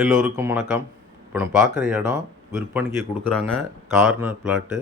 எல்லோருக்கும் வணக்கம். இப்போ நம்ம பார்க்குற இடம் விற்பனைக்கு கொடுக்குறாங்க. Corner plot.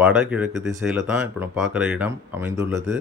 வடகிழக்கு திசையில் தான் இப்போ நம்ம பார்க்குற இடம் அமைந்துள்ளது.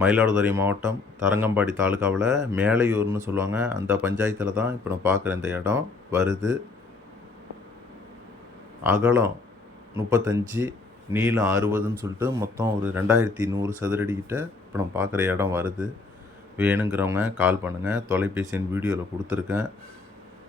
மயிலாடுதுறை மாவட்டம் தரங்கம்பாடி தாலுக்காவில் மேலையூர்னு சொல்லுவாங்க. அந்த பஞ்சாயத்தில் தான் இப்போ நம்ம பார்க்குற இந்த இடம் வருது. அகலம் முப்பத்தஞ்சு நீளம் அறுபதுன்னு சொல்லிட்டு மொத்தம் ஒரு ரெண்டாயிரத்தி நூறு சதுரடிக்கிட்ட இப்போ நம்ம பார்க்குற இடம் வருது. வேணுங்கிறவங்க கால் பண்ணுங்கள் தொலைபேசி வீடியோவில் கொடுத்துருக்கேன்.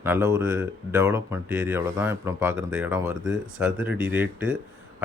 நல்ல ஒரு டெவலப்மெண்ட் ஏரியாவில் தான் இப்போ நம்ம பார்க்குற இந்த இடம் வருது. சதுரடி ரேட்டு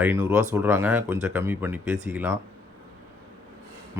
ஐநூறுரூவா சொல்கிறாங்க கொஞ்சம் கம்மி பண்ணி பேசிக்கலாம்.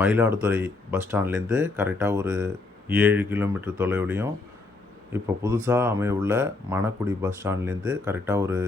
மயிலாடுதுறை பஸ் ஸ்டாண்ட்லேருந்து கரெக்டாக ஒரு ஏழு கிலோமீட்டர் தொலைவுலையும் இப்போ புதுசாக அமைய உள்ள மணக்குடி பஸ் ஸ்டாண்ட்லேருந்து கரெக்டாக ஒரு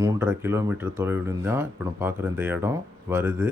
மூன்றரை கிலோமீட்டர் தொலைவிலும் தான் இப்போ நம்ம பார்க்குற இந்த இடம் வருது.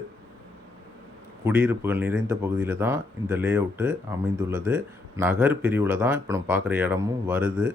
குடியிருப்புகள் நிறைந்த பகுதியில் தான் இந்த லே அவுட்டு அமைந்துள்ளது. நகர் பிரிவில் தான் இப்போ நம்ம பார்க்குற இடமும் வருது.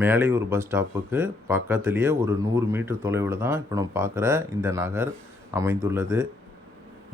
மேலையூர் பஸ் ஸ்டாப்புக்கு பக்கத்துலேயே ஒரு நூறு மீட்டர் தொலைவில் தான் இப்போ நம்ம பார்க்குற இந்த நகர் அமைந்துள்ளது.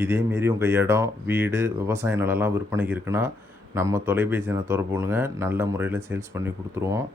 இதேமாரி உங்கள் இடம் வீடு விவசாய நிலம்லாம் விற்பனைக்கு இருக்குன்னா நம்ம தொலைபேசி எண்ணை தொடர்பு கொள்ளுங்க. நல்ல முறையில் சேல்ஸ் பண்ணி கொடுத்துருவோம்.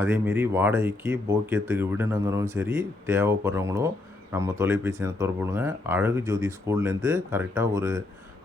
அதேமாரி வாடகைக்கு போக்கியத்துக்கு விடுணுங்கிறவங்களும் சரி தேவைப்படுறவங்களும் நம்ம தொலைபேசி எண்ணை தொடர்பு கொள்ளுங்க. அழகு ஜோதி ஸ்கூல்லேருந்து கரெக்டாக ஒரு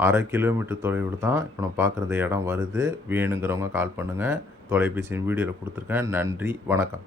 அரை கிலோமீட்டர் தொலைவில் தான் இப்போ நான் பார்க்குறது இடம் வருது. வேணுங்கிறவங்க கால் பண்ணுங்கள் தொலைபேசி வீடியோவில் கொடுத்துருக்கேன். நன்றி. வணக்கம்.